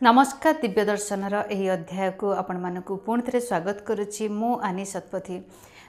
ନମସ୍କାର ଦିବ୍ୟ ଦର୍ଶନର ଏହି ଅଧ୍ୟାୟକୁ ଆପଣମାନଙ୍କୁ ପୁଣି ଥରେ ସ୍ୱାଗତ କରୁଛି ମୁଁ ଆନି ଶତପଥୀ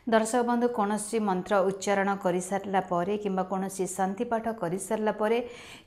ଦର୍ଶକ ବନ୍ଧୁ କୌଣସି ମନ୍ତ୍ର ଉଚ୍ଚାରଣ କରିସାରିଲା ପରେ କିମ୍ବା କୌଣସି ଶାନ୍ତି ପାଠ କରିସାରିଲା ପରେ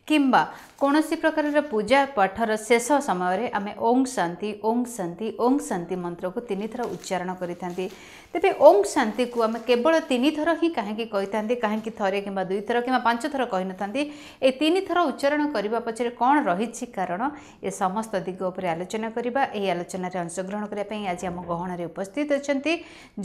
କିମ୍ବା କୌଣସି ପ୍ରକାରର ପୂଜା ପାଠର ଶେଷ ସମୟରେ ଆମେ ଓଂ ଶାନ୍ତି ଓଂ ଶାନ୍ତି ଓଂ ଶାନ୍ତି ମନ୍ତ୍ରକୁ ତିନିଥର ଉଚ୍ଚାରଣ କରିଥାନ୍ତି। ତେବେ ଓଂ ଶାନ୍ତିକୁ ଆମେ କେବଳ ତିନିଥର ହିଁ କାହିଁକି କହିଥାନ୍ତି କାହିଁକି ଥରେ କିମ୍ବା ଦୁଇଥର କିମ୍ବା ପାଞ୍ଚ ଥର କହିନଥାନ୍ତି ଏ ତିନିଥର ଉଚ୍ଚାରଣ କରିବା ପଛରେ କ'ଣ ରହିଛି କାରଣ ଏ ସମସ୍ତ ଦିଗ ଉପରେ ଆଲୋଚନା କରିବା ଏହି ଆଲୋଚନାରେ ଅଂଶଗ୍ରହଣ କରିବା ପାଇଁ ଆଜି ଆମ ଗହଣରେ ଉପସ୍ଥିତ ଅଛନ୍ତି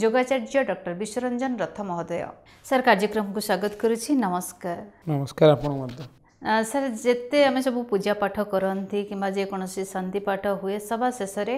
ଯୋଗାଚାର୍ଯ୍ୟ ଡକ୍ଟର ବିଶ୍ୱରଞ୍ଜନ ରଥ ମହୋଦୟ ସାର୍ କାର୍ଯ୍ୟକ୍ରମକୁ ସ୍ୱାଗତ କରୁଛି ନମସ୍କାର ନମସ୍କାର ଆପଣଙ୍କୁ ମଧ୍ୟ ଆ, ସାର୍ ଯେତେ ଆମେ ସବୁ ପୂଜା ପାଠ କରନ୍ତି କିମ୍ବା ଯେକୌଣସି ଶାନ୍ତି ପାଠ ହୁଏ ସଭା ଶେଷରେ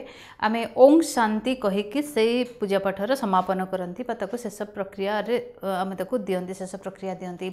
ଆମେ ଓଂ ଶାନ୍ତି କହିକି ସେଇ ପୂଜା ପାଠର ସମାପନ କରନ୍ତି ବା ତାକୁ ଶେଷ ପ୍ରକ୍ରିୟାରେ ଅ, ଆମେ ତାକୁ ଦିଅନ୍ତି ଶେଷ ପ୍ରକ୍ରିୟା ଦିଅନ୍ତି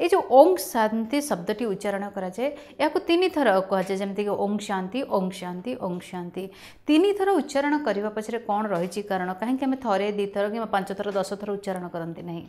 ଏଇ ଯେଉଁ ଓଂ ଶାନ୍ତି ଶବ୍ଦଟି ଉଚ୍ଚାରଣ କରାଯାଏ ଏହାକୁ ତିନିଥର କୁହାଯାଏ ଯେମିତିକି ଓଂ ଶାନ୍ତି ଓଂ ଶାନ୍ତି ଓଂ ଶାନ୍ତି ତିନିଥର ଉଚ୍ଚାରଣ କରିବା ପଛରେ କ'ଣ ରହିଛି କାରଣ କାହିଁକି ଆମେ ଥରେ ଦୁଇଥର କିମ୍ବା ପାଞ୍ଚ ଥର ଦଶ ଥର ଉଚ୍ଚାରଣ କରନ୍ତି ନାହିଁ।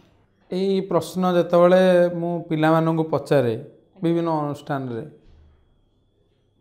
ଏଇ ପ୍ରଶ୍ନ ଯେତେବେଳେ ମୁଁ ପିଲାମାନଙ୍କୁ ପଚାରେ ବିଭିନ୍ନ ଅନୁଷ୍ଠାନରେ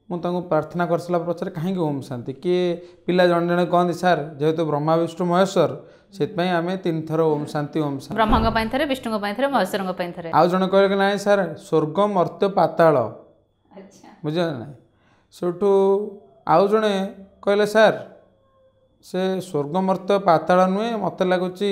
ମୁଁ ତାଙ୍କୁ ପ୍ରାର୍ଥନା କରିସାରିଲା ପଛରେ କାହିଁକି ଓମ୍ ଶାନ୍ତି? କିଏ ପିଲା ଜଣେ ଜଣେ କହନ୍ତି ସାର୍ ଯେହେତୁ ବ୍ରହ୍ମା ବିଷ୍ଣୁ ମହେଶ୍ୱର ସେଥିପାଇଁ ଆମେ ତିନିଥର ଓମ୍ ଶାନ୍ତି ଓମ୍ ଶାନ୍ତି। ବ୍ରହ୍ମାଙ୍କ ପାଇଁ ଥରେ ବିଷ୍ଣୁଙ୍କ ପାଇଁ ଥରେ ମହେଶ୍ୱରଙ୍କ ପାଇଁ ଥରେ। ଆଉ ଜଣେ କହିଲେ କି ନାଇଁ ସାର୍ ସ୍ୱର୍ଗ ମର୍ତ୍ତ୍ୟ ପାତାଳ। ଆଚ୍ଛା। ବୁଝିଲେ ନା? ନାହିଁ ସେଠୁ ଆଉ ଜଣେ କହିଲେ ସାର୍ ସେ ସ୍ୱର୍ଗ ମର୍ତ୍ତ୍ୟ ପାତାଳ ନୁହେଁ ମୋତେ ଲାଗୁଛି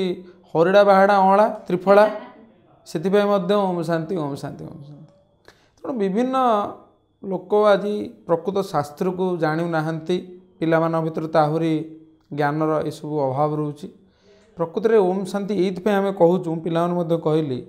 ହରିଡ଼ା ବାହାଡ଼ା ଅଁଳା ତ୍ରିଫଳା ସେଥିପାଇଁ ମଧ୍ୟ ଓମ୍ ଶାନ୍ତି ଓମ୍ ଶାନ୍ତି ଓମ୍ ଶାନ୍ତି। ତେଣୁ ବିଭିନ୍ନ ଲୋକ ଆଜି ପ୍ରକୃତ ଶାସ୍ତ୍ରକୁ ଜାଣୁନାହାନ୍ତି। ପିଲାମାନଙ୍କ ଭିତରେ ତ ଆହୁରି ଜ୍ଞାନର ଏସବୁ ଅଭାବ ରହୁଛି। ପ୍ରକୃତରେ ଓମ୍ ଶାନ୍ତି ଏଇଥିପାଇଁ ଆମେ କହୁଛୁ ମୁଁ ପିଲାମାନେ ମଧ୍ୟ କହିଲି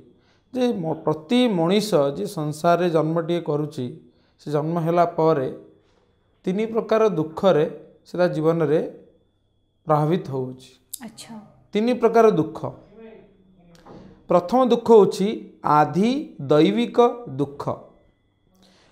ଯେ ପ୍ରତି ମଣିଷ ଯିଏ ସଂସାରରେ ଜନ୍ମଟିଏ କରୁଛି ସେ ଜନ୍ମ ହେଲା ପରେ ତିନି ପ୍ରକାର ଦୁଃଖରେ ସେ ତା ଜୀବନରେ ପ୍ରଭାବିତ ହେଉଛି। ଆଚ୍ଛା। ତିନି ପ୍ରକାର ଦୁଃଖ। ପ୍ରଥମ ଦୁଃଖ ହେଉଛି ଆଧି ଦୈବିକ ଦୁଃଖ।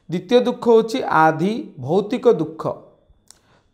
ଦ୍ୱିତୀୟ ଦୁଃଖ ହେଉଛି ଆଧି ଭୌତିକ ଦୁଃଖ।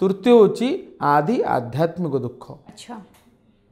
ତୃତୀୟ ହେଉଛି ଆଧି ଆଧ୍ୟାତ୍ମିକ ଦୁଃଖ।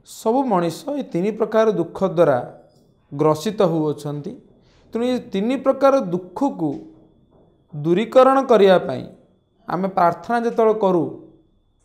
ସବୁ ମଣିଷ ଏ ତିନି ପ୍ରକାର ଦୁଃଖ ଦ୍ୱାରା ଗ୍ରସିତ ହେଉଅଛନ୍ତି। ତେଣୁ ଏ ତିନି ପ୍ରକାର ଦୁଃଖକୁ ଦୂରୀକରଣ କରିବା ପାଇଁ ଆମେ ପ୍ରାର୍ଥନା ଯେତେବେଳେ କରୁ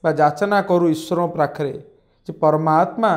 ବା ଯାଚନା କରୁ ଈଶ୍ୱରଙ୍କ ପାଖରେ ଯେ ପରମାତ୍ମା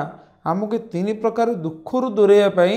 ଆମକୁ ତିନି ପ୍ରକାର ଦୁଃଖରୁ ଦୂରେଇବା ପାଇଁ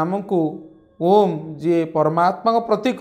ଆମକୁ ଓମ୍ ଯିଏ ପରମାତ୍ମାଙ୍କ ପ୍ରତୀକ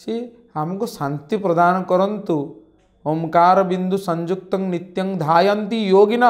ସିଏ ଆମକୁ ଶାନ୍ତି ପ୍ରଦାନ କରନ୍ତୁ ଓମ୍କାର ବିନ୍ଦୁ ସଂଯୁକ୍ତଂ ନିତ୍ୟଂ ଧାୟନ୍ତି ଯୋଗିନ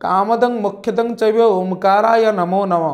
କାମଦଂ ମୁଖ୍ୟଦଂ ଚୈବ ଓମ୍କାରାୟ ନମୋ ନମ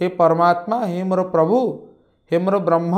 ହେ ପରମାତ୍ମା ହେ ମୋର ପ୍ରଭୁ ହେ ମୋର ବ୍ରହ୍ମ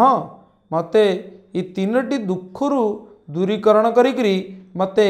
ମୋତେ ଏ ତିନୋଟି ଦୁଃଖରୁ ଦୂରୀକରଣ କରିକିରି ମୋତେ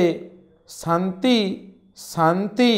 ଶାନ୍ତି ଶାନ୍ତି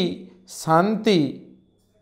ଶାନ୍ତି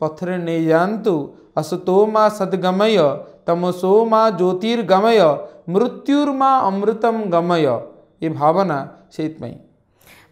ପଥରେ ନେଇଯାଆନ୍ତୁ ଅସତୋ ମା ସଦ୍ଗମୟ ତମସୋ ମା ଜ୍ୟୋତିର୍ଗମୟ ମୃତ୍ୟୁର୍ମା ଅମୃତମ୍ ଗମୟ ଏ ଭାବନା ସେଇଥିପାଇଁ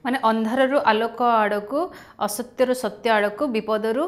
ମାନେ ଅନ୍ଧାରରୁ ଆଲୋକ ଆଡ଼କୁ ଅସତ୍ୟରୁ ସତ୍ୟ ଆଡ଼କୁ ବିପଦରୁ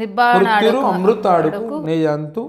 ନିର୍ବାଣ ମୃତ୍ୟୁରୁ ଆଡ଼କୁ ଅମୃତ ଆଡ଼କୁ ନେଇଯାଆନ୍ତୁ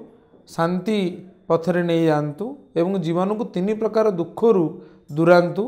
ଶାନ୍ତି ପଥରେ ନେଇଯାଆନ୍ତୁ ଏବଂ ଜୀବନକୁ ତିନି ପ୍ରକାର ଦୁଃଖରୁ ଦୂରାନ୍ତୁ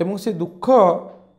ଏବଂ ସେ ଦୁଃଖ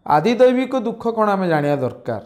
ଆଦିଦୈବିକ ଦୁଃଖ କ'ଣ ଆମେ ଜାଣିବା ଦରକାର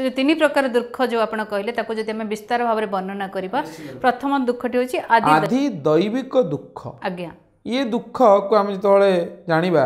ସେ ତିନି ପ୍ରକାର ଦୁଃଖ ଯୋଉ ଆପଣ କହିଲେ ତାକୁ ଯଦି ଆମେ ବିସ୍ତାର ଭାବରେ ବର୍ଣ୍ଣନା କରିବା ପ୍ରଥମ ଦୁଃଖଟି ହେଉଛି ଆଦି ଦୈବିକ ଦୁଃଖ। ଆଜ୍ଞା। ଇଏ ଦୁଃଖକୁ ଆମେ ଯେତେବେଳେ ଜାଣିବା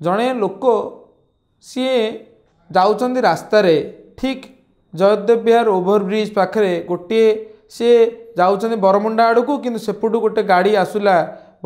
ଜଣେ ଲୋକ ସିଏ ଯାଉଛନ୍ତି ରାସ୍ତାରେ ଠିକ୍ ଜୟଦେବ ବିହାର ଓଭରବ୍ରିଜ୍ ପାଖରେ ଗୋଟିଏ ସିଏ ଯାଉଛନ୍ତି ବରମୁଣ୍ଡା ଆଡ଼କୁ କିନ୍ତୁ ସେପଟୁ ଗୋଟେ ଗାଡ଼ି ଆସିଲା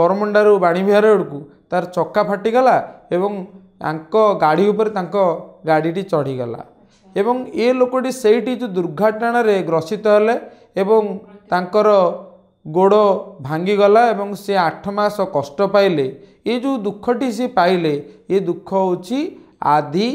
ବରମୁଣ୍ଡାରୁ ବାଣୀବିହାର ଆଡ଼କୁ। ତାର ଚକା ଫାଟିଗଲା ଏବଂ ତାଙ୍କ ଗାଡ଼ି ଉପରେ ତାଙ୍କ ଗାଡ଼ିଟି ଚଢ଼ିଗଲା। ଏବଂ ଏ ଲୋକଟି ସେଇଠି ଯେଉଁ ଦୁର୍ଘଟଣାରେ ଗ୍ରସିତ ହେଲେ ଏବଂ ତାଙ୍କର ଗୋଡ଼ ଭାଙ୍ଗିଗଲା ଏବଂ ସେ ଆଠ ମାସ କଷ୍ଟ ପାଇଲେ। ଏ ଯେଉଁ ଦୁଃଖଟି ସେ ପାଇଲେ ଏ ଦୁଃଖ ହେଉଛି ଆଦି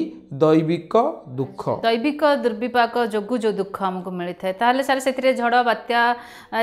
ଦୈବିକ ଦୁଃଖ। ଦୈବିକ ଦୁର୍ବିପାକ ଯୋଗୁଁ ଯୋଉ ଦୁଃଖ ଆମକୁ ମିଳିଥାଏ। ତାହେଲେ ସାର୍ ସେଥିରେ ଝଡ଼ ବାତ୍ୟା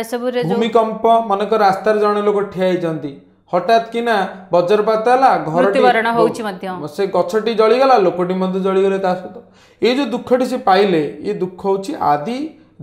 ଏସବୁରେ ଭୂମିକମ୍ପ ମନେକର ରାସ୍ତାରେ ଜଣେ ଲୋକ ଠିଆ ହେଇଛନ୍ତି। ହଠାତ୍ କିନା ବଜ୍ରପାତ ହେଲା ଘରଟି ମୃତ୍ୟୁବରଣ ହଉଛି ମଧ୍ୟ ସେ ଗଛଟି ଜଳିଗଲା ଲୋକଟି ମଧ୍ୟ ଜଳିଗଲେ ତା ସହିତ ଏଇ ଯେଉଁ ଦୁଃଖଟି ସେ ପାଇଲେ ଏ ଦୁଃଖ ହେଉଛି ଆଦି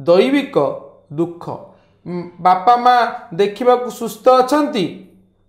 ଦୈବିକ ଦୁଃଖ ଉମ୍, ବାପା ମା ଦେଖିବାକୁ ସୁସ୍ଥ ଅଛନ୍ତି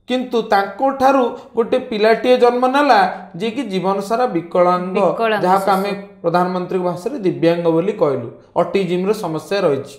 କିନ୍ତୁ ତାଙ୍କଠାରୁ ଗୋଟେ ପିଲାଟିଏ ଜନ୍ମ ନେଲା ଯିଏକି ଜୀବନ ସାରା ବିକଳାଙ୍ଗ ବିକଳାଙ୍ଗ ଯାହାକୁ ଆମେ ପ୍ରଧାନମନ୍ତ୍ରୀଙ୍କ ଭାଷାରେ ଦିବ୍ୟାଙ୍ଗ ବୋଲି କହିଲୁ ଅଟିଜିମ୍ର ସମସ୍ୟା ରହିଛି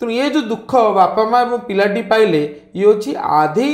ତେଣୁ ଏ ଯେଉଁ ଦୁଃଖ ବାପା ମା ଏବଂ ପିଲାଟି ପାଇଲେ ଇଏ ହେଉଛି ଆଧି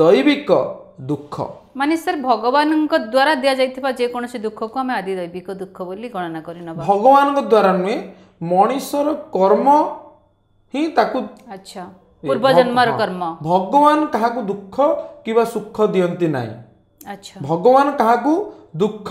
ଦୈବିକ ଦୁଃଖ। ମାନେ ସାର୍ ଭଗବାନଙ୍କ ଦ୍ୱାରା ଦିଆଯାଇଥିବା ଯେକୌଣସି ଦୁଃଖକୁ ଆମେ ଆଦି ଦୈବିକ ଦୁଃଖ ବୋଲି ଗଣନା କରିନେବା ଭଗବାନଙ୍କ ଦ୍ୱାରା ନୁହେଁ ମଣିଷର କର୍ମ ହିଁ ତାକୁ ଆଚ୍ଛା। ପୂର୍ବ ଜନ୍ମର କର୍ମ। ଭଗବାନ କାହାକୁ ଦୁଃଖ କିମ୍ବା ସୁଖ ଦିଅନ୍ତି ନାହିଁ। ଆଚ୍ଛା। ଭଗବାନ କାହାକୁ ଦୁଃଖ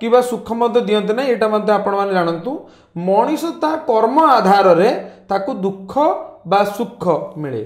କିମ୍ବା ସୁଖ ମଧ୍ୟ ଦିଅନ୍ତି ନାହିଁ ଏଇଟା ମଧ୍ୟ ଆପଣମାନେ ଜାଣନ୍ତୁ। ମଣିଷ ତା କର୍ମ ଆଧାରରେ ତାକୁ ଦୁଃଖ ବା ସୁଖ ମିଳେ।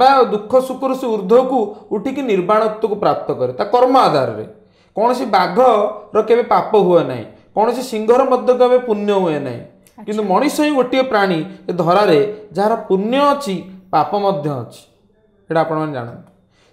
ବା ଦୁଃଖ ସୁଖରୁ ସେ ଉର୍ଦ୍ଧ୍ୱକୁ ଉଠିକି ନିର୍ବାଣତ୍ୱକୁ ପ୍ରାପ୍ତ କରେ। ତା କର୍ମ ଆଧାରରେ। କୌଣସି ବାଘର କେବେ ପାପ ହୁଏ ନାହିଁ। କୌଣସି ସିଂହର ମଧ୍ୟ କେବେ ପୁଣ୍ୟ ହୁଏ ନାହିଁ। କିନ୍ତୁ ମଣିଷ ହିଁ ଗୋଟିଏ ପ୍ରାଣୀ ଏ ଧରାରେ ଯାହାର ପୁଣ୍ୟ ଅଛି ପାପ ମଧ୍ୟ ଅଛି। ଏଇଟା ଆପଣମାନେ ଜାଣନ୍ତୁ।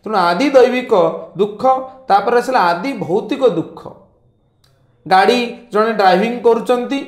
ତେଣୁ ଆଦି ଦୈବିକ ଦୁଃଖ ତାପରେ ଆସିଲା ଆଦି ଭୌତିକ ଦୁଃଖ। ଗାଡ଼ି ଜଣେ ଡ୍ରାଇଭିଂ କରୁଛନ୍ତି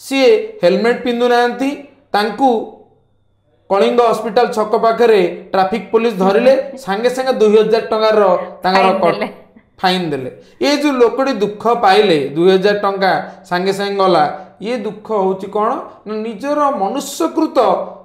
ସିଏ ହେଲମେଟ୍ ପିନ୍ଧୁନାହାନ୍ତି ତାଙ୍କୁ কলিঙ্গ হসপিটাল ছক পাখে ট্রাফিক পুলিশ ধরলে সাংে সাংে দুই হাজার টাকার তাঁর ফাইন দেলে এই যে লোকটি দুঃখ পাইলে দুই হাজার টঙ্কা সাংে সাংে গলা ইয়ে দুঃখ হচ্ছে কোণ নিজের মনুষ্যকৃত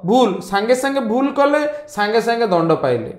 ভুল সাংে সাংে ভুল কলে সাংে সাংে দণ্ড পাইলে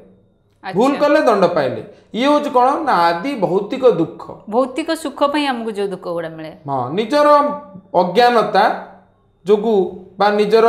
ভুল কলে দণ্ড পাইলে ইয়ে হচ্ছে কোণ না আদি ভৌতিক দুঃখ ভৌতিক সুখ পাই আমাকে যে দুঃখ গুড়া মিলে হ্যাঁ নিজের অজ্ঞানতা যোগু বা নিজের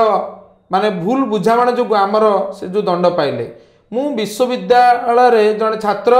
ଅଜ୍ଞାନତା ଯୋଗୁଁ ବା ନିଜର ମାନେ ଭୁଲ ବୁଝାମଣା ଯୋଗୁଁ ଆମର ସେ ଯେଉଁ ଦଣ୍ଡ ପାଇଲେ। ମୁଁ ବିଶ୍ୱବିଦ୍ୟାଳୟରେ ଜଣେ ଛାତ୍ର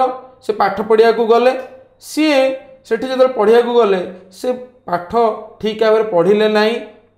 ସେ ପାଠ ପଢ଼ିବାକୁ ଗଲେ ସିଏ ସେଠି ଯେତେବେଳେ ପଢ଼ିବାକୁ ଗଲେ ସେ ପାଠ ଠିକ୍ ଭାବରେ ପଢ଼ିଲେ ନାହିଁ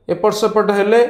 ଏପଟ ସେପଟ ହେଲେ।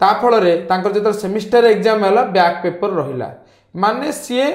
ତା ଫଳରେ ତାଙ୍କର ଯେତେବେଳେ ସେମିଷ୍ଟାର ଏକ୍ଜାମ୍ ହେଲା ବ୍ୟାକ୍ ପେପର ରହିଲା। ମାନେ ସିଏ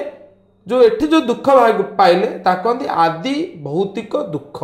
ଯେଉଁ ଏଠି ଯେଉଁ ଦୁଃଖ ଭାଗ- ପାଇଲେ ତାକୁ କହନ୍ତି ଆଦି ଭୌତିକ ଦୁଃଖ।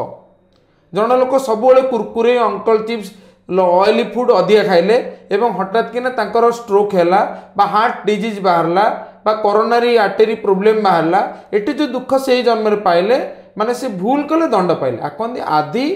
ଜଣେ ଲୋକ ସବୁବେଳେ Kurkure uncle chips oily food ଅଧିକା ଖାଇଲେ ଏବଂ ହଠାତ୍ କିନା ତାଙ୍କର ଷ୍ଟ୍ରୋକ୍ ହେଲା ବା ହାର୍ଟ ଡିଜିଜ୍ ବାହାରିଲା ବା କରୋନାରୀ ଆର୍ଟେରୀ ପ୍ରୋବ୍ଲେମ୍ ବାହାରିଲା ଏଠି ଯେଉଁ ଦୁଃଖ ସେଇ ଜନ୍ମରେ ପାଇଲେ ମାନେ ସେ ଭୁଲ କଲେ ଦଣ୍ଡ ପାଇଲେ। ଆକୁ କହନ୍ତି ଆଦି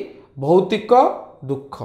ଭୌତିକ ଦୁଃଖ।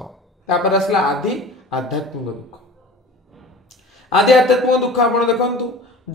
ତାପରେ ଆସିଲା ଆଦି ଆଧ୍ୟାତ୍ମିକ ଦୁଃଖ। ଆଦି ଆଧ୍ୟାତ୍ମିକ ଦୁଃଖ ଆପଣ ଦେଖନ୍ତୁ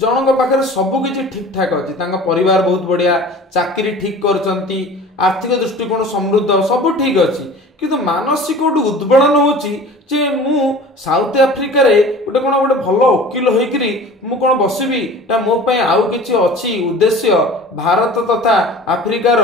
ଜଣଙ୍କ ପାଖରେ ସବୁ କିଛି ଠିକ୍ ଠାକ୍ ଅଛି। ତାଙ୍କ ପରିବାର ବହୁତ ବଢିଆ ଚାକିରି ଠିକ୍ କରୁଛନ୍ତି ଆର୍ଥିକ ଦୃଷ୍ଟିକୋଣ ସମୃଦ୍ଧ ସବୁ ଠିକ୍ ଅଛି। କିନ୍ତୁ ମାନସିକ ଗୋଟେ ଉଦ୍ବଳନ ହେଉଛି ଯେ ମୁଁ ସାଉଥ ଆଫ୍ରିକାରେ ଗୋଟେ କ'ଣ ଗୋଟେ ଭଲ ଓକିଲ ହେଇକିରି ମୁଁ କ'ଣ ବସିବି? ତା ମୋ ପାଇଁ ଆଉ କିଛି ଅଛି ଉଦ୍ଦେଶ୍ୟ? ଭାରତ ତଥା ଆଫ୍ରିକାର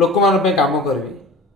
ଲୋକମାନଙ୍କ ପାଇଁ କାମ କରିବି।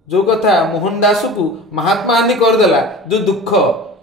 ଯୋଉ କଥା ମୋହନ ଦାସକୁ ମହାତ୍ମା ଗାନ୍ଧୀ କରିଦେଲା ଯୋଉ ଦୁଃଖ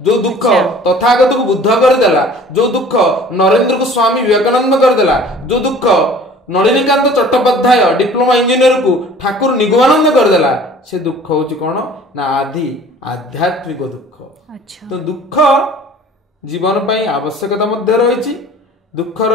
ଯୋଉ ଦୁଃଖ ତଥାଗତକୁ ବୁଦ୍ଧ କରିଦେଲା ଯୋଉ ଦୁଃଖ ନରେନ୍ଦ୍ରକୁ ସ୍ୱାମୀ ବିବେକାନନ୍ଦ କରିଦେଲା ଯୋଉ ଦୁଃଖ ନଳିନୀକାନ୍ତ ଚଟ୍ଟୋପାଧ୍ୟାୟ ଡିପ୍ଲୋମା ଇଞ୍ଜିନିୟରକୁ ଠାକୁର ନିଗମାନନ୍ଦ କରିଦେଲା। ସେ ଦୁଃଖ ହଉଛି କ'ଣ? ନା ଆଦି ଆଧ୍ୟାତ୍ମିକ ଦୁଃଖ। ଆଚ୍ଛା। ତ ଦୁଃଖ ଜୀବନ ପାଇଁ ଆବଶ୍ୟକତା ମଧ୍ୟ ରହିଛି। ଦୁଃଖର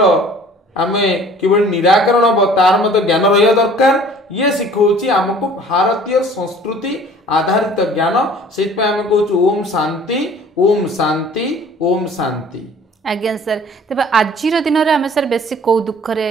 ଆମେ କିଭଳି ନିରାକରଣ ହବ ତାର ମଧ୍ୟ ଜ୍ଞାନ ରହିବା ଦରକାର। ଇଏ ଶିଖଉଛି ଆମକୁ ଭାରତୀୟ ସଂସ୍କୃତି ଆଧାରିତ ଜ୍ଞାନ। ସେଇଥିପାଇଁ ଆମେ କହୁଛୁ ଓମ୍ ଶାନ୍ତି ଓମ୍ ଶାନ୍ତି ଓମ୍ ଶାନ୍ତି। ଆଜ୍ଞା ସାର୍। ତେବେ ଆଜିର ଦିନରେ ଆମେ ସାର୍ ବେଶୀ କୋଉ ଦୁଃଖରେ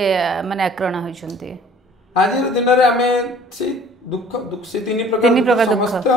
ମାନେ ଆକ୍ରମଣ ହୋଇଛନ୍ତି? ଆଜିର ଦିନରେ ଆମେ ସେଇ ଦୁଃଖ ଦୁଃଖ ସେ ତିନି ପ୍ରକାର। ସମସ୍ତ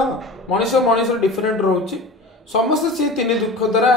ମଣିଷ ମଣିଷ ଡିଫରେଣ୍ଟ ରହୁଛି। ସମସ୍ତେ ସେଇ ତିନି ଦୁଃଖ ଦ୍ୱାରା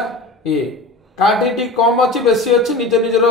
ଇଏ। କାହାଠି ଟିକେ କମ ଅଛି ବେଶୀ ଅଛି ନିଜ ନିଜର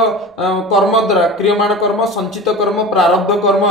କର୍ମ ଦ୍ୱାରା କ୍ରିୟମାଣ କର୍ମ ସଞ୍ଚିତ କର୍ମ ପ୍ରାରବ୍ଧ କର୍ମ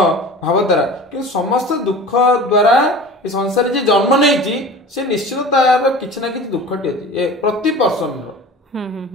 ଭାବ ଦ୍ୱାରା କିନ୍ତୁ ସମସ୍ତେ ଦୁଃଖ ଦ୍ୱାରା ଏ ସଂସାରରେ ଯିଏ ଜନ୍ମ ନେଇଛି ସେ ନିଶ୍ଚିତ ତାର କିଛି ନା କିଛି ଦୁଃଖଟି ଅଛି। ଏ ପ୍ରତି ପର୍ସନର।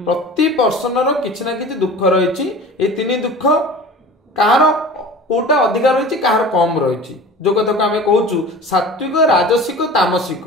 ପ୍ରତି ପର୍ସନର କିଛି ନା କିଛି ଦୁଃଖ ରହିଛି। ଏଇ ତିନି ଦୁଃଖ କାହାର କୋଉଟା ଅଧିକା ରହିଛି କାହାର କମ ରହିଛି। ଯୋଉ କଥାକୁ ଆମେ କହୁଛୁ ସାତ୍ବିକ ରାଜସିକ ତାମସିକ।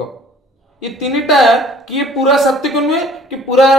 ଏ ତିନିଟା କିଏ ପୁରା ସାତ୍ବିକ ନୁହେଁ କି ପୁରା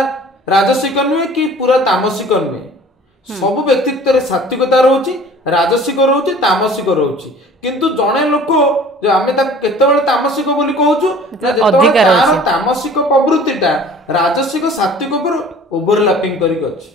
ରାଜସିକ ନୁହେଁ କି ପୁରା ତାମସିକ ନୁହେଁ। ସବୁ ବ୍ୟକ୍ତିତ୍ୱରେ ସାତ୍ବିକତା ରହୁଛି ରାଜସିକ ରହୁଛି ତାମସିକ ରହୁଛି। କିନ୍ତୁ ଜଣେ ଲୋକ ଆମେ ତାକୁ କେତେବେଳେ ତାମସିକ ବୋଲି କହୁଛୁ ତାର। ତାମସିକ ପ୍ରବୃତ୍ତିଟା ରାଜସିକ ସାତ୍ବିକ ଉପରେ ଓଭରଲାପିଂ କରିକି ଅଛି।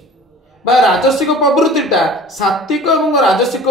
ବା ରାଜସିକ ପ୍ରବୃତ୍ତିଟା ସାତ୍ବିକ ଏବଂ ରାଜସିକ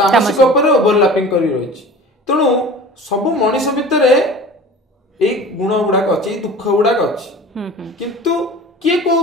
ତାମସିକ ଉପରେ ଓଭରଲାପିଂ କରି ରହିଛି। ତେଣୁ ସବୁ ମଣିଷ ଭିତରେ ଏଇ ଗୁଣ ଗୁଡାକ ଅଛି ଏଇ ଦୁଃଖ ଗୁଡାକ ଅଛି। କିନ୍ତୁ କିଏ କୋଉ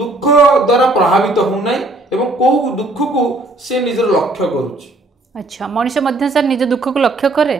ଦୁଃଖ ଦ୍ୱାରା ପ୍ରଭାବିତ ହଉନାହିଁ ଏବଂ କୋଉ ଦୁଃଖକୁ ସେ ନିଜର ଲକ୍ଷ୍ୟ କରୁଛି। ଆଚ୍ଛା ମଣିଷ ମଧ୍ୟ ସାର୍ ନିଜ ଦୁଃଖକୁ ଲକ୍ଷ୍ୟ କରେ?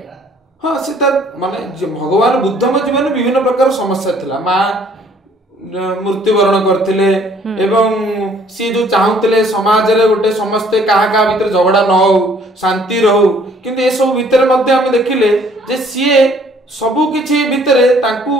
ହଁ ସେ ତାର ମାନେ ଭଗବାନ ବୁଦ୍ଧଙ୍କ ଜୀବନରେ ବିଭିନ୍ନ ପ୍ରକାର ସମସ୍ୟା ଥିଲା। ମା ମୃତ୍ୟୁବରଣ କରିଥିଲେ ଏବଂ ସିଏ ଯୋଉ ଚାହୁଁଥିଲେ ସମାଜରେ ଗୋଟେ ସମସ୍ତେ କାହା କାହା ଭିତରେ ଝଗଡା ନ ହଉ ଶାନ୍ତି ରହୁ କିନ୍ତୁ ଏସବୁ ଭିତରେ ମଧ୍ୟ ଆମେ ଦେଖିଲେ ଯେ ସିଏ ସବୁ କିଛି ଭିତରେ ତାଙ୍କୁ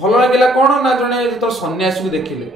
ଭଲ ଲାଗିଲା କଣ ନା ଜଣେ ଯେତେବେଳେ ସନ୍ନ୍ୟାସୀକୁ ଦେଖିଲେ?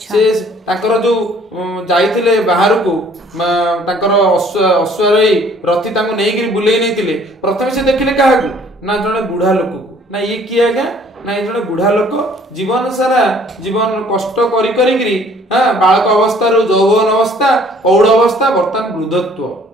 ସେ ତାଙ୍କର ଯୋଉ ଉଁ, ଯାଇଥିଲେ ବାହାରକୁ ମା, ତାଙ୍କର ଅଶ୍ଵ ଅଶ୍ୱାରୋହୀ ରଥି ତାଙ୍କୁ ନେଇକିରି ବୁଲେଇ ନେଇଥିଲେ। ପ୍ରଥମେ ସେ ଦେଖିଲେ କାହାକୁ? ନା ଜଣେ ବୁଢା ଲୋକକୁ। ନା ଇଏ କିଏ ଆଜ୍ଞା? ନା ଇଏ ଜଣେ ବୁଢା ଲୋକ? ଜୀବନ ସାରା ଜୀବନ କଷ୍ଟ କରି କରିକିରି ହଁ ବାଳକ ଅବସ୍ଥାରୁ ଯୌବନ ଅବସ୍ଥା ପୌଢ ଅବସ୍ଥା ବର୍ତ୍ତମାନ ବୃଦ୍ଧତ୍ୱ।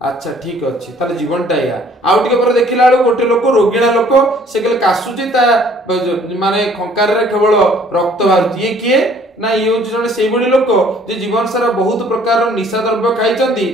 ଆଚ୍ଛା ଠିକ ଅଛି। ତାହେଲେ ଜୀବନଟା ଏଇଆ। ଆଉ ଟିକେ ପରେ ଦେଖିଲା ବେଳକୁ ଗୋଟେ ଲୋକ ରୋଗିଣା ଲୋକ ସେ କେବଳ କାଶୁଛି ତା ବ- ମାନେ ଖଙ୍କାରରେ କେବଳ ରକ୍ତ ବାହାରୁଛି। ଇଏ କିଏ? ନା ଇଏ ହଉଛି ଜଣେ ସେଇଭଳି ଲୋକ ଯେ ଜୀବନ ସାରା ବହୁତ ପ୍ରକାରର ନିଶା ଦ୍ରବ୍ୟ ଖାଇଛନ୍ତି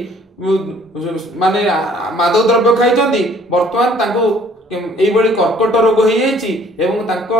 ଉ- ମାନେ ଆ- ମାଦକ ଦ୍ରବ୍ୟ ଖାଇଛନ୍ତି ବର୍ତ୍ତମାନ ତାଙ୍କୁ କେମ୍- ଏଇଭଳି କର୍କଟ ରୋଗ ହେଇଯାଇଛି ଏବଂ ତାଙ୍କ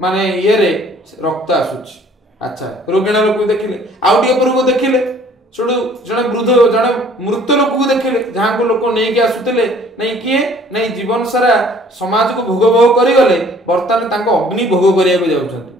ମାନେ ଇଏରେ ରକ୍ତ ଆସୁଛି। ଆଚ୍ଛା ରୋଗିଣା ଲୋକକୁ ଦେଖିଲେ। ଆଉ ଟିକେ ପୂର୍ବକୁ ଦେଖିଲେ ସେଠୁ ଜଣେ ବୃଦ୍ଧ ଜଣେ ମୃତ ଲୋକକୁ ଦେଖିଲେ ଯାହାଙ୍କୁ ଲୋକ ନେଇକି ଆସୁଥିଲେ। ନାଇଁ କିଏ? ନାଇଁ ଜୀବନ ସାରା ସମାଜକୁ ଭୋଗ ଭୋଗ କରିଗଲେ ବର୍ତ୍ତମାନ ତାଙ୍କ ଅଗ୍ନି ଭୋଗ କରିବାକୁ ଯାଉଛନ୍ତି।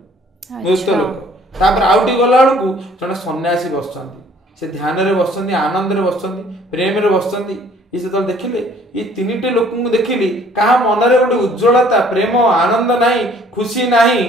ମୃତ ଲୋକ। ତାପରେ ଆଉ ଟିକେ ଗଲା ବେଳକୁ ଜଣେ ସନ୍ନ୍ୟାସୀ ବସିଛନ୍ତି। ସେ ଧ୍ୟାନରେ ବସିଛନ୍ତି ଆନନ୍ଦରେ ବସିଛନ୍ତି ପ୍ରେମରେ ବସିଛନ୍ତି। ଇଏ ଯେତେବେଳେ ଦେଖିଲେ ଏଇ ତିନିଟି ଲୋକଙ୍କୁ ଦେଖିଲି କାହା ମନରେ ଗୋଟେ ଉଜ୍ଜ୍ୱଳତା ପ୍ରେମ ଆନନ୍ଦ ନାହିଁ ଖୁସି ନାହିଁ।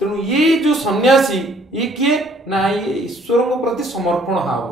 ତେଣୁ ଇଏ ଯୋଉ ସନ୍ନ୍ୟାସୀ ଇଏ କିଏ? ନା ଇଏ ଈଶ୍ୱରଙ୍କ ପ୍ରତି ସମର୍ପଣ ଭାବ।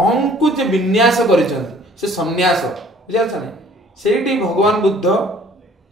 ଅହଂକୁ ଯେ ବିନ୍ୟାସ କରିଛନ୍ତି ସେ ସନ୍ନ୍ୟାସ ବୁଝିପାରୁଛ ନା ସେଇଠି ଭଗବାନ ବୁଦ୍ଧ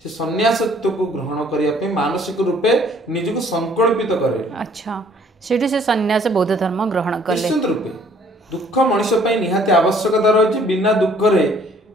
ସେ ସନ୍ନ୍ୟାସତ୍ୱକୁ ଗ୍ରହଣ କରିବା ପାଇଁ ମାନସିକ ରୂପେ ନିଜକୁ ସଂକଳ୍ପିତ କରେ। ଆଚ୍ଛା। ସେଇଠୁ ସେ ସନ୍ନ୍ୟାସ ବୌଦ୍ଧ ଧର୍ମ ଗ୍ରହଣ କଲେ। ନିଶ୍ଚିତ ରୂପେ। ଦୁଃଖ ମଣିଷ ପାଇଁ ନିହାତି ଆବଶ୍ୟକତା ରହିଛି ବିନା ଦୁଃଖରେ।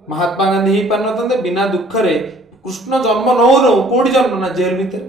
ମହାତ୍ମା ଗାନ୍ଧୀ ହେଇପାରିନଥାନ୍ତେ ବିନା ଦୁଃଖରେ। କୃଷ୍ଣ ଜନ୍ମ ନଉ ନଉ କୋଉଠି ଜନ୍ମ ନା ଜେଲ ଭିତରେ?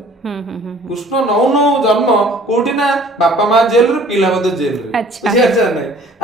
କୃଷ୍ଣ ନଉ ନଉ ଜନ୍ମ କୋଉଠି ନା ବାପା ମା ଜେଲରେ ପିଲା ମଧ୍ୟ ଜେଲରେ।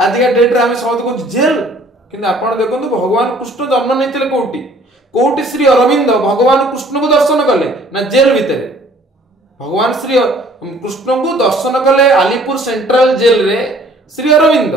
ଆଜିକା ଡେଟରେ ଆମେ ସମସ୍ତେ କହୁଛୁ ଜେଲ। କିନ୍ତୁ ଆପଣ ଦେଖନ୍ତୁ ଭଗବାନ କୃଷ୍ଣ ଜନ୍ମ ନେଇଥିଲେ କୋଉଠି? କୋଉଠି ଶ୍ରୀ ଅରବିନ୍ଦ ଭଗବାନ କୃଷ୍ଣଙ୍କୁ ଦର୍ଶନ କଲେ ନା ଜେଲ ଭିତରେ ଭଗବାନ ଶ୍ରୀ ଅ- କୃଷ୍ଣଙ୍କୁ ଦର୍ଶନ କଲେ ଆଲିପୁର ସେଣ୍ଟ୍ରାଲ ଜେଲରେ ଶ୍ରୀ ଅରବିନ୍ଦ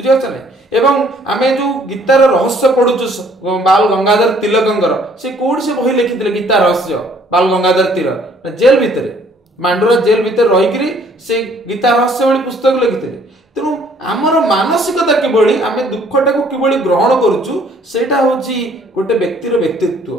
ବୁଝିପାରୁଛ ନା ଏବଂ ଆମେ ଯୋଉ ଗୀତାର ରହସ୍ୟ ପଢୁଛୁ ସ- ବାଲ ଗଙ୍ଗାଧର ତିଲକଙ୍କର ସେ କୋଉଠି ସେ ବହି ଲେଖିଥିଲେ ଗୀତା ରହସ୍ୟ ବାଲ ଗଙ୍ଗାଧର ତିଲକ ନା ଜେଲ ଭିତରେ ମାଣ୍ଡୁରା ଜେଲ ଭିତରେ ରହିକିରି ସେ ଗୀତା ରହସ୍ୟ ଭଳି ପୁସ୍ତକ ଲେଖିଥିଲେ ତେଣୁ ଆମର ମାନସିକତା କିଭଳି ଆମେ ଦୁଃଖଟାକୁ କିଭଳି ଗ୍ରହଣ କରୁଛୁ ସେଇଟା ହଉଛି ଗୋଟେ ବ୍ୟକ୍ତିର ବ୍ୟକ୍ତିତ୍ୱ।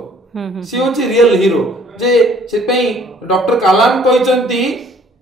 ସିଏ ହଉଛି ରିଅଲ ହିରୋ ଯେ ସେଥିପାଇଁ ଡକ୍ଟର କାଲାମ କହିଛନ୍ତି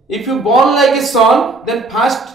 if you burn like a sun then first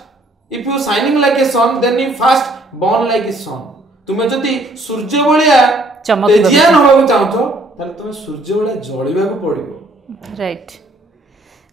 if you shining like a sun then you first burn like a sun ତୁମେ ଯଦି ସୂର୍ଯ୍ୟ ଭଳିଆ ଚମକିବାକୁ ତେଜିଆନ ହବାକୁ ଚାହୁଁଛ ତାହେଲେ ତୁମେ ସୂର୍ଯ୍ୟ ଭଳିଆ ଜଳିବାକୁ ପଡିବ। ରାଇଟ୍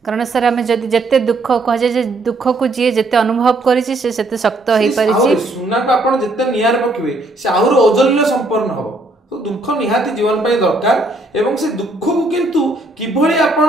কারণ স্যার আমি যদি যেতে দুঃখ কুহযায় যে দুঃখকু যে যেতে অনুভব করিছি সে সেতে শক্ত হই পারিছি সোনাকে আপন যেতে নিয়ার পকিবে সে আউর ওজল্য সম্পন্ন হব তো দুঃখ নিহাতি জীবন পাই দরকার এবং সে দুঃখকু কিন্তু কীভাবে আপন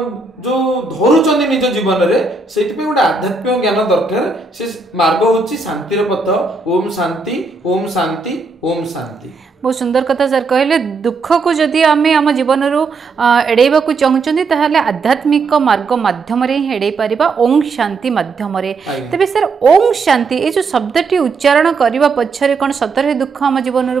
ଯୋଉ ଧରୁଛନ୍ତି ନିଜ ଜୀବନରେ ସେଇଥିପାଇଁ ଗୋଟେ ଆଧ୍ୟାତ୍ମିକ ଜ୍ଞାନ ଦରକାର ସେ ମାର୍ଗ ହଉଛି ଶାନ୍ତିର ପଥ ଓମ୍ ଶାନ୍ତି ଓମ୍ ଶାନ୍ତି ଓମ୍ ଶାନ୍ତି ବହୁତ ସୁନ୍ଦର କଥା ସାର୍ କହିଲେ ଦୁଃଖକୁ ଯଦି ଆମେ ଆମ ଜୀବନରୁ ଆ, ଏଡ଼େଇବାକୁ ଚାହୁଁଛନ୍ତି ତାହେଲେ ଆଧ୍ୟାତ୍ମିକ ମାର୍ଗ ମାଧ୍ୟମରେ ହିଁ ଏଡ଼େଇ ପାରିବା ଓଂ ଶାନ୍ତି ମାଧ୍ୟମରେ ଆଜ୍ଞା। ତେବେ ସାର୍ ଓଂ ଶାନ୍ତି ଏ ଯେଉଁ ଶବ୍ଦଟି ଉଚ୍ଚାରଣ କରିବା ପଛରେ କ'ଣ ସତରେ ଦୁଃଖ ଆମ ଜୀବନରୁ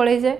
ପଳେଇଯାଏ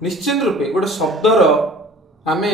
ନିଶ୍ଚିତ ରୂପେ ଗୋଟେ ଶବ୍ଦର ଆମେ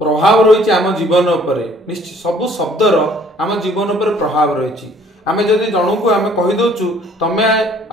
ପ୍ରଭାବ ରହିଛି ଆମ ଜୀବନ ଉପରେ। ନିଶ୍ଚିତ ସବୁ ଶବ୍ଦର ଆମ ଜୀବନ ଉପରେ ପ୍ରଭାବ ରହିଛି। ଆମେ ଯଦି ଜଣଙ୍କୁ ଆମେ କହିଦଉଛୁ ତମେ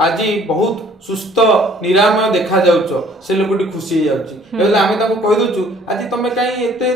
ଆଜି ବହୁତ ସୁସ୍ଥ ନିରାମୟ ଦେଖାଯାଉଛ ସେ ଲୋକଟି ଖୁସି ହେଇଯାଉଛି। ହେଲେ ଆମେ ତାଙ୍କୁ କହିଦଉଛୁ ଆଜି ତମେ କାହିଁ ଏତେ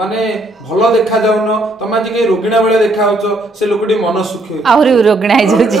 ମାନେ ଭଲ ଦେଖାଯାଉନ? ତମେ ଆଜି କାହିଁ ରୋଗିଣା ଭଳିଆ ଦେଖାଯାଉଛ? ସେ ଲୋକଟି ମନ ସୁଖୀ। ଆହୁରି ରୋଗଣା ହେଇଯାଉଛି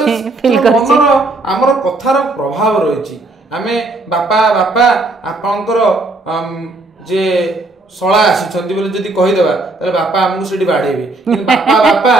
ମନର ଆମର କଥାର ପ୍ରଭାବ ରହିଛି। ଆମେ ବାପା ବାପା ଆପଣଙ୍କର ଯେ ଶଳା ଆସିଛନ୍ତି ବୋଲି ଯଦି କହିଦେବା ତାହେଲେ ବାପା ଆମକୁ ସେଠି ବାଡେଇବେ। ବାପା ବାପା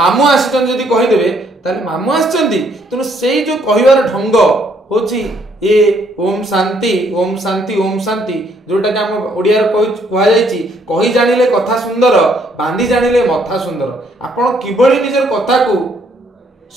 ମାମୁଁ ଆସିଛନ୍ତି ଯଦି କହିଦେବେ ତାହେଲେ ମାମୁଁ ଆସିଛନ୍ତି। ତେଣୁ ସେଇ ଯୋଉ କହିବାର ଢଙ୍ଗ ହଉଛି ଏ ଓମ୍ ଶାନ୍ତି ଓମ୍ ଶାନ୍ତି ଓମ୍ ଶାନ୍ତି ଯୋଉଟାକି ଆମ ଓଡ଼ିଆରେ କହି କୁହାଯାଇଛି କହି ଜାଣିଲେ କଥା ସୁନ୍ଦର ବାନ୍ଧି ଜାଣିଲେ ମଥା ସୁନ୍ଦର। ଆପଣ କିଭଳି ନିଜର କଥାକୁ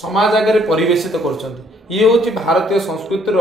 ସମାଜ ଆଗରେ ପରିବେଷିତ କରୁଛନ୍ତି? ଇଏ ହେଉଛି ଭାରତୀୟ ସଂସ୍କୃତିର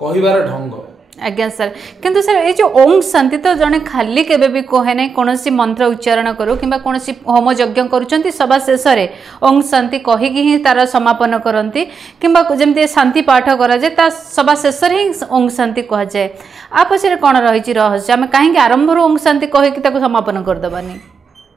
କହିବାର ଢଙ୍ଗ। ଆଜ୍ଞା ସାର୍ କିନ୍ତୁ ସାର୍ ଏଇ ଯେଉଁ ଓଂ ଶାନ୍ତି ତ ଜଣେ ଖାଲି କେବେ ବି କହେ ନାହିଁ କୌଣସି ମନ୍ତ୍ର ଉଚ୍ଚାରଣ କରୁ କିମ୍ବା କୌଣସି ହୋମ ଯଜ୍ଞ କରୁଛନ୍ତି ସଭା ଶେଷରେ ଓଂ ଶାନ୍ତି କହିକି ହିଁ ତାର ସମାପନ କରନ୍ତି କିମ୍ବା ଯେମିତି ଶାନ୍ତି ପାଠ କରାଯାଏ ତା ସଭା ଶେଷରେ ହିଁ ଓଂ ଶାନ୍ତି କୁହାଯାଏ। ଆ ପଛରେ କ'ଣ ରହିଛି ରହସ୍ୟ? ଆମେ କାହିଁକି ଆରମ୍ଭରୁ ଓଂ ଶାନ୍ତି କହିକି ତାକୁ ସମାପନ କରିଦେବାନି?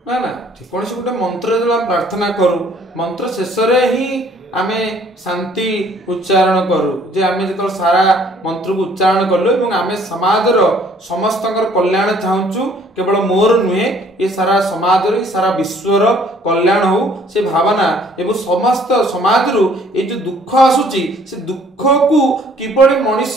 ନା ନା କୌଣସି ଗୋଟେ ମନ୍ତ୍ର ଯେତେବେଳେ ଆମେ ପ୍ରାର୍ଥନା କରୁ ମନ୍ତ୍ର ଶେଷରେ ହିଁ ଆମେ ଶାନ୍ତି ଉଚ୍ଚାରଣ କରୁ ଯେ ଆମେ ଯେତେବେଳେ ସାରା ମନ୍ତ୍ରକୁ ଉଚ୍ଚାରଣ କଲୁ ଏବଂ ଆମେ ସମାଜର ସମସ୍ତଙ୍କର କଲ୍ୟାଣ ଚାହୁଁଛୁ କେବଳ ମୋର ନୁହେଁ ଏ ସାରା ସମାଜର ଏ ସାରା ବିଶ୍ୱର କଲ୍ୟାଣ ହଉ ସେ ଭାବନା ଏବଂ ସମସ୍ତ ସମାଜରୁ ଏଇ ଯୋଉ ଦୁଃଖ ଆସୁଛି ସେ ଦୁଃଖକୁ କିଭଳି ମଣିଷ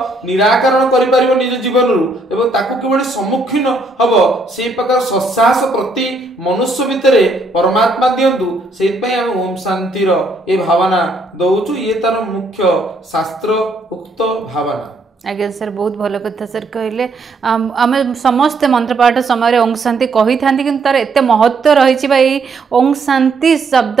ନିରାକରଣ କରିପାରିବ ନିଜ ଜୀବନରୁ ଏବଂ ତାକୁ କିଭଳି ସମ୍ମୁଖୀନ ହବ ସେଇ ପ୍ରକାର ସସାହସ ପ୍ରତି ମନୁଷ୍ୟ ଭିତରେ ପରମାତ୍ମା ଦିଅନ୍ତୁ ସେଇଥିପାଇଁ ଆମେ ଓମ୍ ଶାନ୍ତିର ଏ ભાવના દઉં છું એ તારો મુખ્ય શાસ્ત્ર ઉક્ત ભાવના ଆଜ୍ଞା ସାର୍ ବହୁତ ଭଲ କଥା ସାର୍ କହିଲେ। ଆମ୍, ଆମେ ସମସ୍ତେ ମନ୍ତ୍ରପାଠ ସମୟରେ ଓଂ ଶାନ୍ତି କହିଥାନ୍ତି କିନ୍ତୁ ତାର ଏତେ ମହତ୍ଵ ରହିଛି ବା ଏଇ ଓଂ ଶାନ୍ତି ଶବ୍ଦ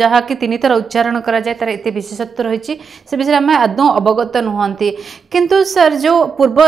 ଯାହାକି ତିନିଥର ଉଚ୍ଚାରଣ କରାଯାଏ ତାର ଏତେ ବିଶେଷତ୍ୱ ରହିଛି ସେ ବିଷୟରେ ଆମେ ଆଦୌ ଅବଗତ ନୁହନ୍ତି। କିନ୍ତୁ ସାର୍ ଯେଉଁ ପୂର୍ବ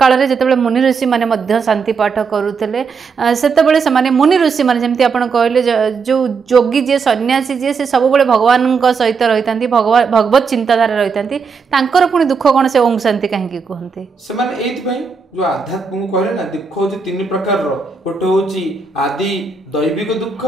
କାଳରେ ଯେତେବେଳେ ମୁନି ଋଷିମାନେ ମଧ୍ୟ ଶାନ୍ତି ପାଠ କରୁଥିଲେ ଆ, ସେତେବେଳେ ସେମାନେ ମୁନି ଋଷିମାନେ ଯେମିତି ଆପଣ କହିଲେ ଯ- ଯେଉଁ ଯୋଗୀ ଯିଏ ସନ୍ନ୍ୟାସୀ ଯିଏ ସେ ସବୁବେଳେ ଭଗବାନଙ୍କ ସହିତ ରହିଥାନ୍ତି ଭଗବାନ ଭଗବତ ଚିନ୍ତାଧାରା ରହିଥାନ୍ତି ତାଙ୍କର ପୁଣି ଦୁଃଖ କ'ଣ ସେ ଓଂ ଶାନ୍ତି କାହିଁକି କୁହନ୍ତି। ସେମାନେ ଏଇଥିପାଇଁ ଯୋଉ ଆଧ୍ୟାତ୍ମକୁ କହିଲେ ନା ଦୁଃଖ ହଉଛି ତିନି ପ୍ରକାରର। ଗୋଟେ ହଉଛି ଆଦି ଦୈବିକ ଦୁଃଖ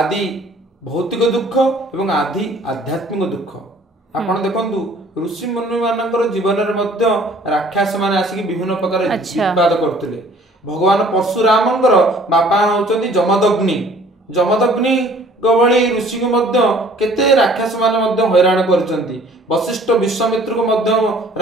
ଆଦି ଭୌତିକ ଦୁଃଖ ଏବଂ ଆଦି ଆଧ୍ୟାତ୍ମିକ ଦୁଃଖ। ଆପଣ ଦେଖନ୍ତୁ ଋଷି ମୁନି ମାନଙ୍କର ଜୀବନରେ ମଧ୍ୟ ରାକ୍ଷସ ମାନେ ଆସିକି ବିଭିନ୍ନ ପ୍ରକାର। ବିବାଦ କରୁଥିଲେ। ଭଗବାନ ପରଶୁରାମଙ୍କର ବାପା ହଉଛନ୍ତି ଯମଦଗ୍ନି। ଯମଦଗ୍ନିଙ୍କ ଭଳି ଋଷିଙ୍କୁ ମଧ୍ୟ କେତେ ରାକ୍ଷସ ମାନେ ମଧ୍ୟ ହଇରାଣ କରିଛନ୍ତି। ବଶିଷ୍ଠ ବିଶ୍ୱାମିତ୍ରକୁ ମଧ୍ୟ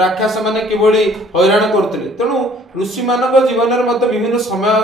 ରାକ୍ଷସ ମାନେ କିଭଳି ହଇରାଣ କରୁଥିଲେ। ତେଣୁ ଋଷି ମାନଙ୍କ ଜୀବନରେ ମଧ୍ୟ ବିଭିନ୍ନ ସମୟ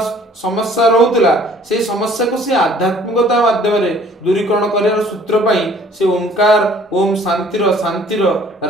ସମସ୍ୟା ରହୁଥିଲା। ସେଇ ସମସ୍ୟାକୁ ସେ ଆଧ୍ୟାତ୍ମିକତା ମାଧ୍ୟମରେ ଦୂରୀକରଣ କରିବାର ସୂତ୍ର ପାଇଁ ସେ ଓଙ୍କାର ଓମ୍ ଶାନ୍ତିର ଶାନ୍ତିର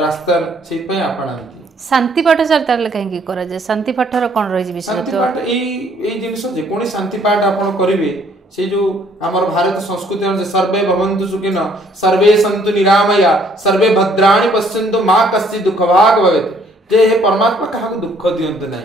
ରାସ୍ତା ସେଇଥିପାଇଁ ଆପଣାନ୍ତି। ଶାନ୍ତି ପାଠ ସାର୍ ତାହେଲେ କାହିଁକି କରାଯାଏ? ଶାନ୍ତି ପାଠର କ'ଣ ରହିଛି ଶାନ୍ତି ବିଶେଷତ୍ୱ ପାଠ ଏଇ ଏଇ ଜିନିଷ ଯେକୌଣସି ଶାନ୍ତି ପାଠ ଆପଣ କରିବେ से जो आम भारत संस्कृति सर्वे भवंतु सुखिन, सर्वे सन्तु निरामया, सर्वे भद्राणी पश्यंतु माँ कश्चि दुख भाग भवेत। जे हे परमात्मा क्या दुख दिंतु ना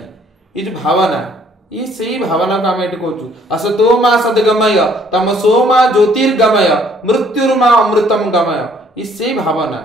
ये जो भावना। ये सही भावना को आम कहचु असतो माँ सदगमय, तमसो माँ ज्योतिर्गमय मृत्युर्मा अमृतम गमय। ये सही भावना।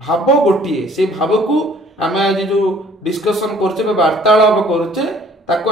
भाव गोटे से भाव को आम आज जो डिस्कसन कर वार्तालाप करुचे, ताको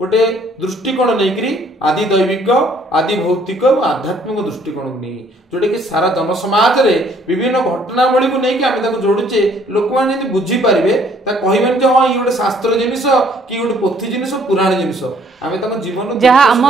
ଗୋଟେ ଦୃଷ୍ଟିକୋଣ ନେଇକିରି ଆଦି ଦୈବିକ ଆଦି ଭୌତିକ ଏବଂ ଆଧ୍ୟାତ୍ମିକ ଦୃଷ୍ଟିକୋଣକୁ ନେଇ। ଯୋଉଟା କି ସାରା ଜନସମାଜରେ ବିଭିନ୍ନ ଘଟଣାବଳୀକୁ ନେଇକି ଆମେ ତାକୁ ଯୋଡୁଛେ ଲୋକମାନେ ଯଦି ବୁଝିପାରିବେ ତା କହିବେନି ଯେ ହଁ ଇଏ ଗୋଟେ ଶାସ୍ତ୍ର ଜିନିଷ କି ଗୋଟେ ପୋଥି ଜିନିଷ ପୁରାଣ ଜିନିଷ। ଆମେ ତାଙ୍କ ଜୀବନ ଯାହା ଆମ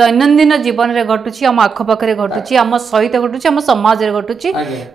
ଦୈନନ୍ଦିନ ଜୀବନରେ ଘଟୁଛି ଆମ ଆଖପାଖରେ ଘଟୁଛି ଆମ ସହିତ ଘଟୁଛି ଆମ ସମାଜରେ ଘଟୁଛି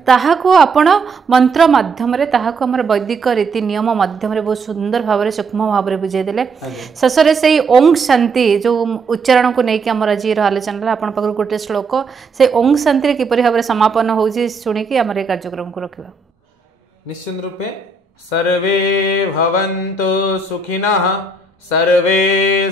ତାହାକୁ ଆପଣ ମନ୍ତ୍ର ମାଧ୍ୟମରେ ତାହାକୁ ଆମର ବୈଦିକ ରୀତି ନିୟମ ମାଧ୍ୟମରେ ବହୁତ ସୁନ୍ଦର ଭାବରେ ସୂକ୍ଷ୍ମ ଭାବରେ ବୁଝାଇ ଦେଲେ ଆଜ୍ଞା। ଶେଷରେ ସେଇ ଓଂ ଶାନ୍ତି ଯେଉଁ ଉଚ୍ଚାରଣକୁ ନେଇକି ଆମର ଆଜିର ଆଲୋଚନା ହେଲା ଆପଣଙ୍କ ପାଖରୁ ଗୋଟେ ଶ୍ଲୋକ ସେ ଓଂ ଶାନ୍ତିରେ କିପରି ଭାବରେ ସମାପନ ହେଉଛି ଶୁଣିକି ଆମର ଏ କାର୍ଯ୍ୟକ୍ରମକୁ ରଖିବା निश्चित रूपे सर्वे भवन्तु सुखिनः सर्वे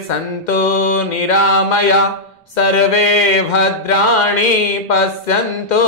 सन्तु निरामय सर्वे भद्राणि पश्यन्तु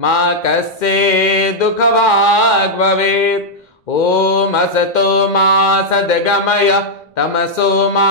मा कस्य दुःखभाग् भवेत् ॐ असतो मा सद्गमय तमसो मा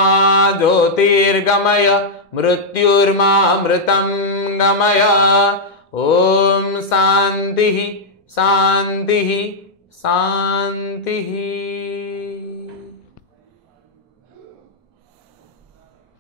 ज्योतिर्गमय मृत्युर्मामृतं गमय ॐ शान्तिः शान्तिः शान्तिः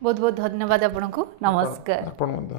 ବହୁତ ବହୁତ ଧନ୍ୟବାଦ ଆପଣଙ୍କୁ ନମସ୍କାର ଆପଣ ମଧ୍ୟ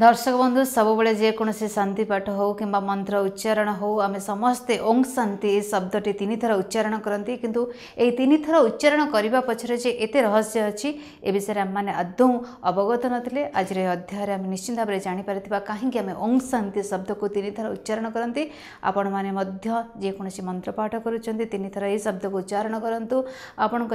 ଦର୍ଶକ ବନ୍ଧୁ ସବୁବେଳେ ଯେକୌଣସି ଶାନ୍ତି ପାଠ ହେଉ କିମ୍ବା ମନ୍ତ୍ର ଉଚ୍ଚାରଣ ହେଉ ଆମେ ସମସ୍ତେ ଓଂ ଶାନ୍ତି ଏ ଶବ୍ଦଟି ତିନିଥର ଉଚ୍ଚାରଣ କରନ୍ତି। କିନ୍ତୁ ଏହି ତିନିଥର ଉଚ୍ଚାରଣ କରିବା ପଛରେ ଯେ ଏତେ ରହସ୍ୟ ଅଛି ଏ ବିଷୟରେ ଆମେମାନେ ଆଦୌ ଅବଗତ ନଥିଲେ। ଆଜିର ଏ ଅଧ୍ୟାୟରେ ଆମେ ନିଶ୍ଚିନ୍ତ ଭାବରେ ଜାଣିପାରିଥିବା କାହିଁକି ଆମେ ଓଂ ଶାନ୍ତି ଶବ୍ଦକୁ ତିନିଥର ଉଚ୍ଚାରଣ କରନ୍ତି। ଆପଣମାନେ ମଧ୍ୟ ଯେକୌଣସି ମନ୍ତ୍ର ପାଠ କରୁଛନ୍ତି ତିନିଥର ଏହି ଶବ୍ଦକୁ ଉଚ୍ଚାରଣ କରନ୍ତୁ। ଆପଣଙ୍କ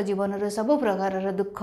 ଜୀବନର ସବୁ ପ୍ରକାରର ଦୁଃଖ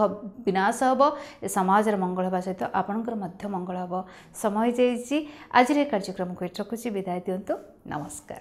ବିନାଶ ହେବ। ଏ ସମାଜର ମଙ୍ଗଳ ହେବା ସହିତ ଆପଣଙ୍କର ମଧ୍ୟ ମଙ୍ଗଳ ହେବ। ସମୟ ଯାଇଛି ଆଜିର ଏ କାର୍ଯ୍ୟକ୍ରମକୁ ଏଠି ରଖୁଛି ବିଦାୟ ଦିଅନ୍ତୁ। ନମସ୍କାର।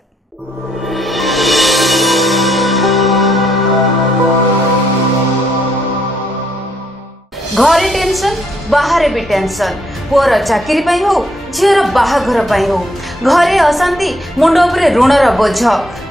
ଘରେ ଟେନସନ୍ ବାହାରେ ବି ଟେନସନ୍। ପୁଅର ଚାକିରି ପାଇଁ ହଉ ଝିଅର ବାହାଘର ପାଇଁ ହଉ। ଘରେ ଅଶାନ୍ତି ମୁଣ୍ଡ ଉପରେ ଋଣର ବୋଝ।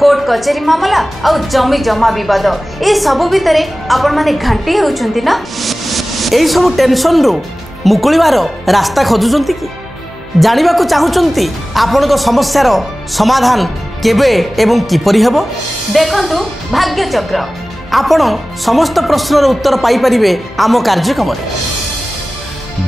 କୋର୍ଟ କଚେରୀ ମାମଲା ଆଉ ଜମି ଜମା ବିବାଦ। ଏ ସବୁ ଭିତରେ ଆପଣମାନେ ଘାଣ୍ଟି ହେଉଛନ୍ତି ନା? ଏହିସବୁ ଟେନସନରୁ ମୁକୁଳିବାର ରାସ୍ତା ଖୋଜୁଛନ୍ତି କି? ଜାଣିବାକୁ ଚାହୁଁଛନ୍ତି ଆପଣଙ୍କ ସମସ୍ୟାର ସମାଧାନ କେବେ ଏବଂ କିପରି ହେବ? ଦେଖନ୍ତୁ ଭାଗ୍ୟଚକ୍ର। ଆପଣ ସମସ୍ତ ପ୍ରଶ୍ନର ଉତ୍ତର ପାଇପାରିବେ ଆମ କାର୍ଯ୍ୟକ୍ରମରେ।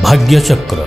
ଭାଗ୍ୟଚକ୍ର।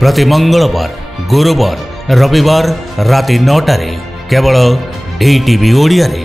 ପ୍ରତି ମଙ୍ଗଳବାର ଗୁରୁବାର ରବିବାର ରାତି ନଅଟାରେ କେବଳ ଡି ଟିଭି ଓଡ଼ିଆରେ